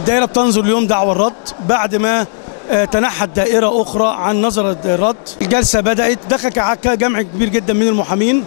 الدائرة بتنظر اليوم دعوى الرد بعد ما آه، تنحت دائرة أخرى عن نظر الرد. الجلسة بدأت. دخل جمع كبير جدا من المحامين.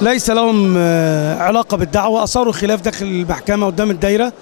ليس لهم آه، علاقة بالدعوة. أثاروا خلاف داخل المحكمة قدام الدائرة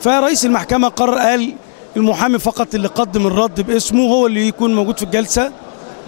فرئيس المحكمة قرر قال المحامي فقط اللي قدم الرد باسمه هو اللي يكون موجود في الجلسة.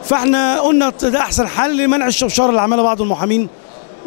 فإحنا قلنا ده أحسن حل لمنع الشوشرة اللي عملها بعض المحامين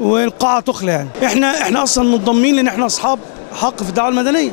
والقاعة تخلى يعني إحنا إحنا أصلا منضمين لأن إحنا أصحاب حق في الدعوة المدنية.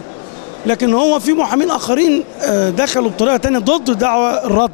لكن هو في محامين آخرين آه، دخلوا بطريقة تانية ضد دعوة الرد.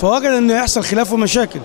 فوجد إن يحصل خلاف ومشاكل.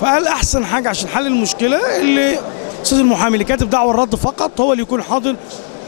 فقال أحسن حاجة عشان حل المشكلة اللي أستاذ المحامي اللي كاتب دعوى الرد فقط هو اللي يكون حاضر؟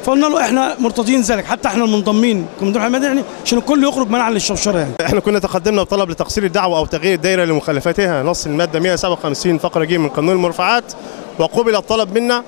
فقلنا له إحنا مرتضين ذلك حتى إحنا المنضمين كمدير المدني يعني عشان الكل يخرج منعا للشوشره يعني. إحنا كنا تقدمنا بطلب لتقصير الدعوة أو تغيير الدائره لمخالفتها نص المادة 157 فقرة ج من قانون المرفعات وقبل الطلب منا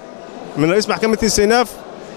من رئيس محكمة الاستئناف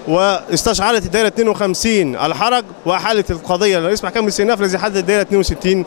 واستشعرت الدائرة 52 الحرج واحالت القضية. لرئيس محكمه الاستئناف الذي حدد الدائرة 62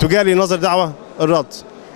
تجاري نظر دعوة الرد.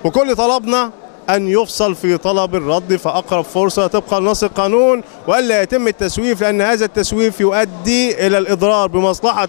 وكل طلبنا أن يفصل في طلب الرد فأقرب فرصة طبقا لنص القانون وألا يتم التسويف لأن هذا التسويف يؤدي إلى الإضرار بمصلحة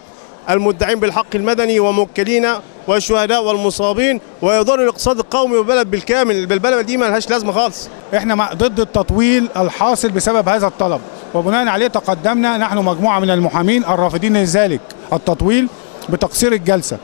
المدعين بالحق المدني وموكلين والشهداء والمصابين ويضر الاقتصاد القومي والبلد بالكامل. البلبلة دي ما لهاش لازمة خالص. إحنا ضد التطويل الحاصل بسبب هذا الطلب. وبناء عليه تقدمنا نحن مجموعة من المحامين الرافضين لذلك التطويل بتقصير الجلسة.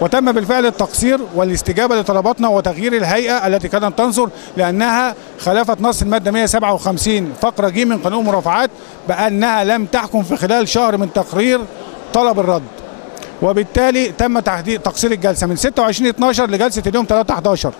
وتم بالفعل التقصير والاستجابة لطلباتنا وتغيير الهيئة التي كانت تنظر لأنها خالفت نص المادة 157 فقره ج من قانون المرافعات بأنها لم تحكم في خلال شهر من تقرير طلب الرد. وبالتالي تم تحديد تقصير الجلسة. من 26 12 لجلسة اليوم 3 11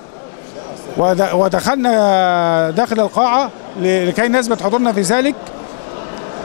ود- ودخلنا داخل القاعة ل- لكي نثبت حضورنا في ذلك.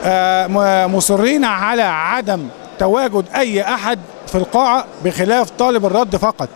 آه، مصرين على عدم تواجد أي أحد في القاعة بخلاف طالب الرد فقط.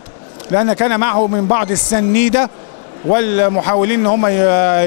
لأن كان معه من بعض السنيدة والمحاولين إن هم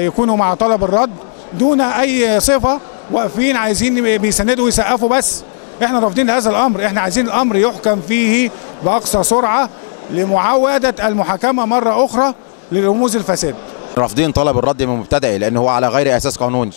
يكونوا مع طلب الرد دون أي صفة. واقفين عايزين بيسندوا ويسقفوا بس. إحنا رافضين هذا الأمر. إحنا عايزين الأمر يحكم فيه بأقصى سرعة لمعاودة المحاكمة مرة أخرى لرموز الفساد رافضين طلب الرد من مبتدئ لأن هو على غير أساس قانوني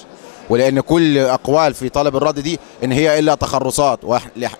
ولأن كل أقوال في طلب الرد دي إن هي إلا تخرصات.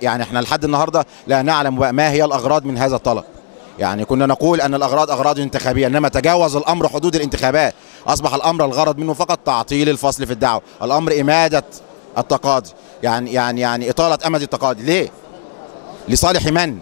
يعني إحنا لحد النهارده لا نعلم ما هي الأغراض من هذا الطلب. يعني كنا نقول أن الأغراض أغراض انتخابية إنما تجاوز الأمر حدود الانتخابات. أصبح الأمر الغرض منه فقط تعطيل الفصل في الدعوة. الأمر إمادة التقاضي. يعني يعني يعني إطالة أمد التقاضي. ليه؟ لصالح من؟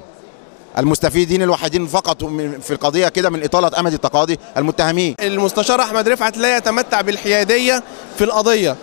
المستفيدين الوحيدين فقط في القضية كده من إطالة أمد التقاضي المتهمين. المستشار أحمد رفعت لا يتمتع بالحيادية في القضية.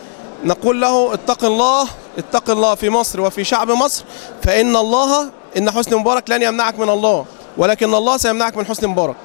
نقول له اتق الله اتق الله في مصر وفي شعب مصر فإن الله إن حسني مبارك لن يمنعك من الله ولكن الله سيمنعك من حسني مبارك.